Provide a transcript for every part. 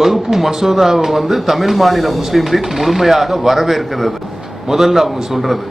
வகுப்பு மசோதாவை வந்து தமிழ் மாநில முஸ்லீம் லீக் முழுமையாக வரவேற்கிறது. முதல்ல அவங்க சொல்றது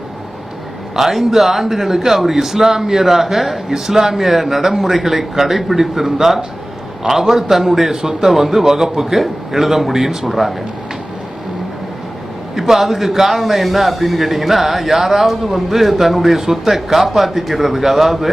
ஐந்து ஆண்டுகளுக்கு அவர் இஸ்லாமியராக இஸ்லாமிய நடைமுறைகளை கடைபிடித்திருந்தால் அவர் தன்னுடைய சொத்தை வந்து வகுப்புக்கு எழுத முடியும்னு சொல்றாங்க. இப்போ அதுக்கு காரணம் என்ன அப்படின்னு கேட்டிங்கன்னா யாராவது வந்து தன்னுடைய சொத்தை காப்பாற்றிக்கிறதுக்கு அதாவது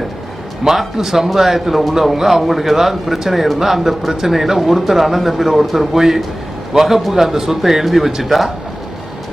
மாற்று சமுதாயத்தில் உள்ளவங்க அவங்களுக்கு ஏதாவது பிரச்சனை இருந்தால் அந்த பிரச்சனையில் ஒருத்தர் அண்ணன் தம்பியில் ஒருத்தர் போய் வகுப்புக்கு அந்த சொத்தை எழுதி வச்சுட்டா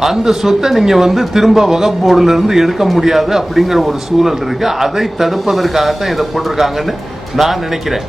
அந்த சொத்தை நீங்கள் வந்து திரும்ப வகுப்பு இருந்து எடுக்க முடியாது அப்படிங்கிற ஒரு சூழல் இருக்கு. அதை தடுப்பதற்காகத்தான் இதை போட்டிருக்காங்கன்னு நான் நினைக்கிறேன்.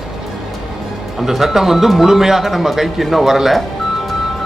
அந்த சட்டம் வந்து முழுமையாக நம்ம கைக்கு இன்னும் வரலை.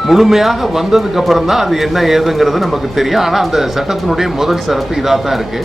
முழுமையாக வந்ததுக்கப்புறம் தான் அது என்ன ஏதுங்கிறது நமக்கு தெரியும். ஆனால் அந்த சட்டத்தினுடைய முதல் சரத்து இதாக தான் இருக்கு.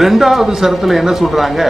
ரெண்டாவது சரத்தில் என்ன சொல்கிறாங்க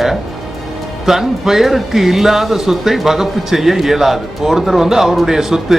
தன் பெயருக்கு இல்லாத சொத்தை வகுப்பு செய்ய இயலாது. ஒருத்தர் வந்து அவருடைய சொத்து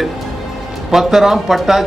பத்திரம் பட்டா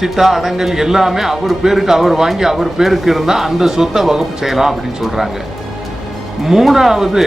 சிட்டா அடங்கல் எல்லாமே அவர் பேருக்கு அவர் வாங்கி அவர் பேருக்கு இருந்தால் அந்த சொத்தை வகுப்பு செய்யலாம் அப்படின்னு சொல்கிறாங்க மூணாவது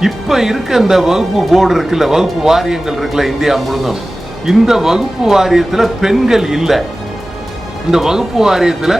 இப்போ இருக்க இந்த வகுப்பு போர்டு இருக்குல்ல வகுப்பு வாரியங்கள் இருக்குல்ல இந்தியா முழுதும் இந்த வகுப்பு வாரியத்தில் பெண்கள் இல்லை. இந்த வகுப்பு வாரியத்தில்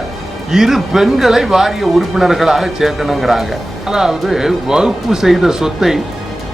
இரு பெண்களை வாரிய உறுப்பினர்களாக சேர்க்கணுங்கிறாங்க. அதாவது வகுப்பு செய்த சொத்தை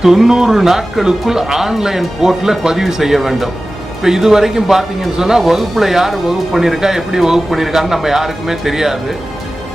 தொண்ணூறு நாட்களுக்குள் ஆன்லைன் போர்ட்டில் பதிவு செய்ய வேண்டும். இப்போ இது வரைக்கும் பார்த்தீங்கன்னு சொன்னால் வகுப்பில் யார் வகுப்பு பண்ணியிருக்கா எப்படி வகுப்பு பண்ணியிருக்கான்னு நம்ம யாருக்குமே தெரியாது.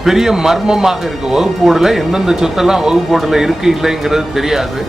பெரிய மர்மமாக இருக்குது வகுப்போடில் எந்தெந்த சொத்தெல்லாம் வகுப்போடில் இருக்குது இல்லைங்கிறது தெரியாது.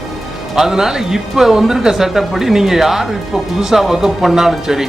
அதனால இப்போ வந்திருக்க சட்டப்படி நீங்கள் யார் இப்போ புதுசாக வகுப்பு பண்ணாலும் சரி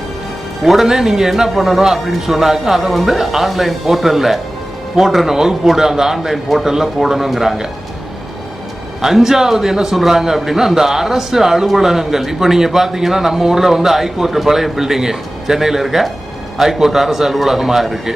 உடனே நீங்க என்ன பண்ணணும் அப்படின்னு சொன்னாக்க அதை வந்து ஆன்லைன் போர்ட்டல்ல போட்டணும் வகுப்போடு அந்த ஆன்லைன் போர்ட்டல்ல போடணுங்கிறாங்க. அஞ்சாவது என்ன சொல்றாங்க அப்படின்னா அந்த அரசு அலுவலகங்கள். இப்போ நீங்க பார்த்தீங்கன்னா நம்ம ஊர்ல வந்து ஹைகோர்ட் பழைய பில்டிங்கு சென்னையில் இருக்க ஹைகோர்ட் அரசு அலுவலகமாக இருக்கு.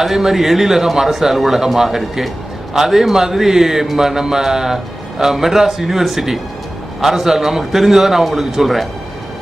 அதே மாதிரி எழிலகம் அரசு அலுவலகமாக இருக்கு. அதே மாதிரி நம்ம மெட்ராஸ் யூனிவர்சிட்டி. அரசு நமக்கு தெரிஞ்சதை நான் உங்களுக்கு சொல்றேன்.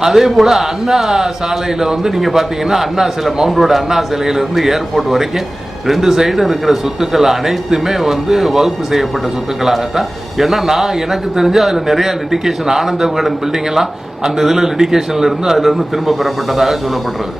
அதே போல் அண்ணா சாலையில் வந்து நீங்கள் பார்த்தீங்கன்னா அண்ணா சிலை மவுண்ட் ரோடு அண்ணா சிலையிலேருந்து ஏர்போர்ட் வரைக்கும் ரெண்டு சைடும் இருக்கிற சொத்துக்கள் அனைத்துமே வந்து வகுப்பு செய்யப்பட்ட சொத்துக்களாகத்தான். ஏன்னா நான் எனக்கு தெரிஞ்சு அதில் நிறையா லிட்டிகேஷன் ஆனந்த விகடன் பில்டிங்கெல்லாம் அந்த இதில் லிட்டிகேஷன்ல இருந்து இருந்து திரும்ப பெறப்பட்டதாக சொல்லப்படுறது.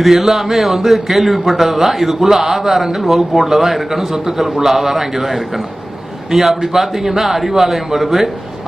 இது எல்லாமே வந்து கேள்விப்பட்டது தான் இதுக்குள்ள ஆதாரங்கள் வகுப்போடில் தான் இருக்கணும் சொத்துக்களுக்குள்ள ஆதாரம் அங்கே தான் இருக்கணும். நீங்கள் அப்படி பார்த்தீங்கன்னா அறிவாலயம் வருது.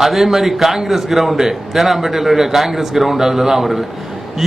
அதே மாதிரி காங்கிரஸ் கிரவுண்டு தேனாம்பேட்டையில் இருக்க காங்கிரஸ் கிரவுண்டு அதில் தான் வருது.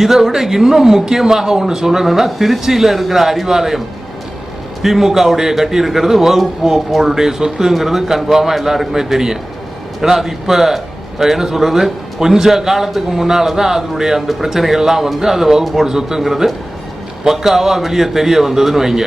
இதை விட இன்னும் முக்கியமாக ஒன்று சொல்லணும்னா திருச்சியில் இருக்கிற அறிவாலயம் திமுகவுடைய கட்டியிருக்கிறது வகுப்பு போருடைய சொத்துங்கிறது கன்ஃபார்மாக எல்லாருக்குமே தெரியும். ஏன்னா அது இப்போ என்ன சொல்கிறது கொஞ்ச காலத்துக்கு முன்னால் தான் அதனுடைய அந்த பிரச்சனைகள்லாம் வந்து அது வகுப்போடு சொத்துங்கிறது பக்காவாக வெளியே தெரிய வந்ததுன்னு வைங்க.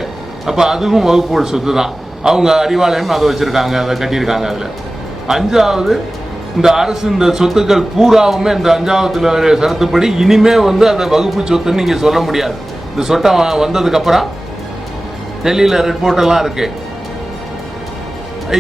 அப்போ அதுவும் வகுப்போடு சொத்து தான் அவங்க அறிவாலயம் அதை வச்சுருக்காங்க அதை கட்டியிருக்காங்க அதில். அஞ்சாவது இந்த அரசு இந்த சொத்துக்கள் பூராவுமே இந்த அஞ்சாவதுல சரத்துப்படி இனிமே வந்து அதை வகுப்பு சொத்துன்னு நீங்கள் சொல்ல முடியாது. இந்த சொட்டம் வந்ததுக்கப்புறம் டெல்லியில் ரிப்போர்ட்டெல்லாம் ரிப்போர்ட் இருக்கு.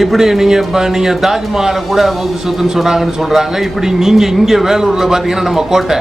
இப்படி நீங்கள் இப்போ நீங்கள் தாஜ்மஹாலை கூட வகுப்பு சொத்துன்னு சொன்னாங்கன்னு சொல்கிறாங்க இப்படி நீங்கள் இங்கே வேலூரில் பார்த்தீங்கன்னா நம்ம கோட்டை.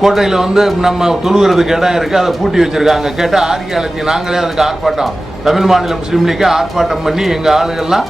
கோட்டையில் வந்து நம்ம தொழுகிறதுக்கு இடம் இருக்குது அதை பூட்டி வச்சுருக்காங்க. கேட்டால் ஆர்கியாலஜி நாங்களே அதுக்கு ஆர்ப்பாட்டம். தமிழ் மாநில முஸ்லீம் லீக்கே ஆர்ப்பாட்டம் பண்ணி எங்கள் ஆளுகள்லாம்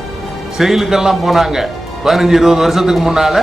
செயலுக்கெல்லாம் போனாங்க. பதினஞ்சு இருபது வருஷத்துக்கு முன்னால்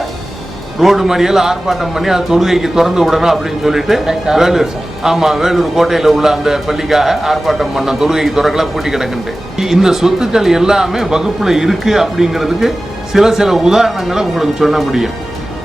ரோடு மறியல் ஆர்ப்பாட்டம் பண்ணி அதை தொழுகைக்கு திறந்து விடணும் அப்படின்னு சொல்லிட்டு வேலூர் ஆமாம் வேலூர் கோட்டையில் உள்ள அந்த பள்ளிக்காக ஆர்ப்பாட்டம் பண்ண தொழுகைக்கு திறக்கல பூட்டி கிடக்குன்ட்டு. இந்த சொத்துக்கள் எல்லாமே வகுப்புல இருக்கு அப்படிங்கிறதுக்கு சில சில உதாரணங்களை உங்களுக்கு சொல்ல முடியும்.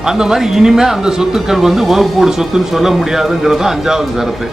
அந்த மாதிரி இனிமே அந்த சொத்துக்கள் வந்து வகுப்போடு சொத்துன்னு சொல்ல முடியாதுங்கிறது தான் அஞ்சாவது சரத்து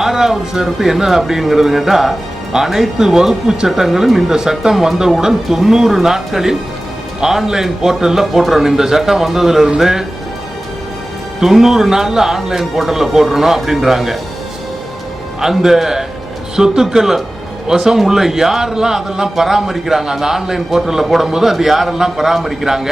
ஆறாவது சரத்து என்ன அப்படிங்கிறது கேட்டால் அனைத்து வகுப்பு சட்டங்களும் இந்த சட்டம் வந்தவுடன் தொண்ணூறு நாட்களில் ஆன்லைன் போர்ட்டலில் போட்டுறணும். இந்த சட்டம் வந்ததுலேருந்து தொண்ணூறு நாளில் ஆன்லைன் போர்ட்டலில் போட்டுறணும் அப்படின்றாங்க. அந்த சொத்துக்கள் வசம் உள்ள யாரெல்லாம் அதெல்லாம் பராமரிக்கிறாங்க? அந்த ஆன்லைன் போர்ட்டலில் போடும்போது அது யாரெல்லாம் பராமரிக்கிறாங்க?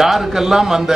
யாருக்கெல்லாம் அந்த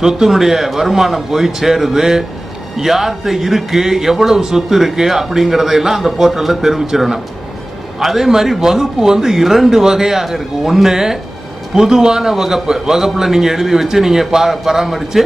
சொத்தினுடைய வருமானம் போய் சேருது யார்கிட்ட இருக்கு எவ்வளவு சொத்து இருக்கு அப்படிங்கிறதையெல்லாம் அந்த போர்ட்டலில் தெரிவிச்சிடணும். அதே மாதிரி வகுப்பு வந்து இரண்டு வகையாக இருக்கு. ஒன்று பொதுவான வகுப்பு. வகுப்பில் நீங்கள் எழுதி வச்சு நீங்கள் பா பராமரித்து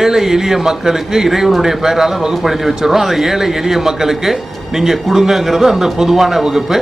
ஏழை எளிய மக்களுக்கு இறைவனுடைய பெயரால் வகுப்பு எழுதி வச்சிடறோம். அதை ஏழை எளிய மக்களுக்கு நீங்கள் கொடுங்கங்கிறது அந்த பொதுவான வகுப்பு.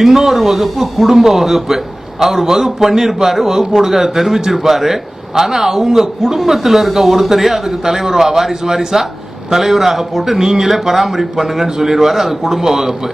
இன்னொரு வகுப்பு குடும்ப வகுப்பு. அவர் வகுப்பு பண்ணியிருப்பாரு வகுப்போடுக்கு அதை தெரிவிச்சிருப்பாரு. ஆனா அவங்க குடும்பத்தில் இருக்க ஒருத்தரையே அதுக்கு தலைவர் வாரிசு வாரிசா தலைவராக போட்டு நீங்களே பராமரிப்பு பண்ணுங்கன்னு சொல்லிடுவாரு. அது குடும்ப வகுப்பு.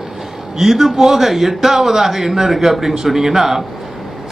இது போக எட்டாவதாக என்ன இருக்கு அப்படின்னு சொன்னீங்கன்னா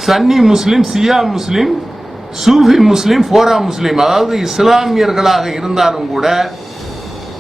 சன்னி முஸ்லீம் சியா முஸ்லீம் சூஃபி முஸ்லீம் ஃபோரா முஸ்லீம். அதாவது இஸ்லாமியர்களாக இருந்தாலும் கூட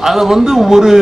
அதை வந்து ஒரு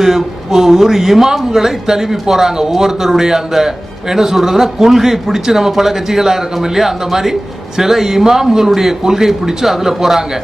ஒரு இமாம்களை தழுவி போகிறாங்க ஒவ்வொருத்தருடைய அந்த என்ன சொல்கிறதுனா கொள்கை பிடிச்சி நம்ம பல கட்சிகளாக இருக்கோம் இல்லையா? அந்த மாதிரி சில இமாம்களுடைய கொள்கை பிடிச்சி அதில் போகிறாங்க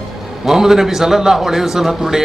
முகமது நபி சல்லாஹ் அலைஹி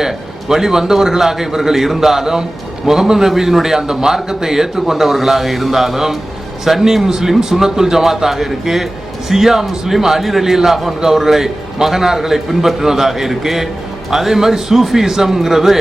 வழி வந்தவர்களாக இவர்கள் இருந்தாலும் முகமது நபியினுடைய அந்த மார்க்கத்தை ஏற்றுக்கொண்டவர்களாக இருந்தாலும் சன்னி முஸ்லீம் சுன்னத்துல் ஜமாத்தாக இருக்கு. சியா முஸ்லீம் அலி அலி அல்லாஹ் அவர்களை மகனார்களை பின்பற்றினதாக இருக்கு. அதே மாதிரி சூஃபிசம்ங்கிறது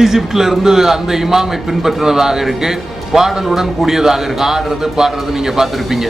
ஈஜிப்டில் இருந்து அந்த இமாமை பின்பற்றினதாக இருக்கு. பாடலுடன் கூடியதாக இருக்கு. ஆடுறது பாடுறது நீங்க பார்த்துருப்பீங்க.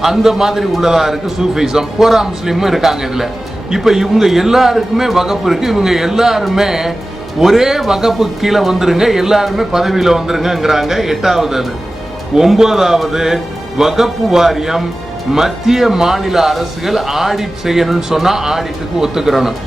அந்த மாதிரி உள்ளதா இருக்கு சூஃபிசம். போரா முஸ்லீமும் இருக்காங்க இதில். இப்ப இவங்க எல்லாருக்குமே வகுப்பு இருக்கு. இவங்க எல்லாருமே ஒரே வகுப்பு கீழே வந்துருங்க. எல்லாருமே பதவியில வந்துருங்கிறாங்க எட்டாவது அது. ஒன்பதாவது வகுப்பு வாரியம் மத்திய மாநில அரசுகள் ஆடிட் செய்யணும்னு சொன்னால் ஆடிட்டுக்கு ஒத்துக்கிறணும்.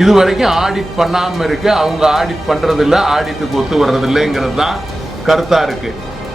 இது வரைக்கும் ஆடிட் பண்ணாமல் இருக்கு அவங்க ஆடிட் பண்ணுறதில்ல ஆடிட்டுக்கு ஒத்து வர்றதில்லைங்கிறது தான் கருத்தாக இருக்கு.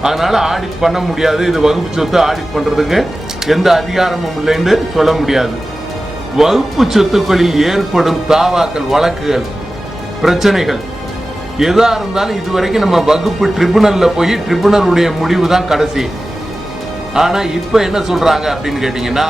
அதனால் ஆடிட் பண்ண முடியாது. இது வகுப்பு சொத்து ஆடிட் பண்ணுறதுக்கு எந்த அதிகாரமும் இல்லைன்னு சொல்ல முடியாது. வகுப்பு சொத்துக்களில் ஏற்படும் தாவாக்கள் வழக்குகள் பிரச்சனைகள் எதாக இருந்தாலும் இது வரைக்கும் நம்ம வகுப்பு ட்ரிபுனலில் போய் ட்ரிபுனலுடைய முடிவு தான் கடைசி. ஆனால் இப்போ என்ன சொல்றாங்க அப்படின்னு கேட்டிங்கன்னா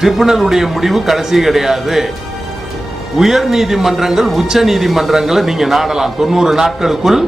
ட்ரிபுனலுடைய முடிவு கடைசி கிடையாது. உயர் நீதிமன்றங்கள் உச்ச நீதிமன்றங்களை நீங்க நாடலாம். தொண்ணூறு நாட்களுக்குள்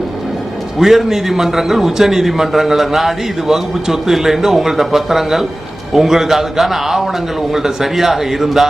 உயர் நீதிமன்றங்கள் உச்ச நீதிமன்றங்களை நாடி இது வகுப்பு சொத்து இல்லைன்னு உங்கள்ட்ட பத்திரங்கள் உங்களுக்கு அதுக்கான ஆவணங்கள் உங்கள்ட்ட சரியாக இருந்தா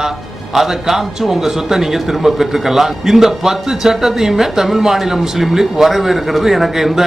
அதை காமிச்சு உங்க சொத்தை நீங்க திரும்ப பெற்றுக்கலாம். இந்த பத்து சட்டத்தையுமே தமிழ் மாநில முஸ்லீம் லீக் வரவேற்கிறது. எனக்கு எந்த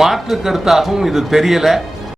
மாற்று கருத்தாகவும் இது தெரியல.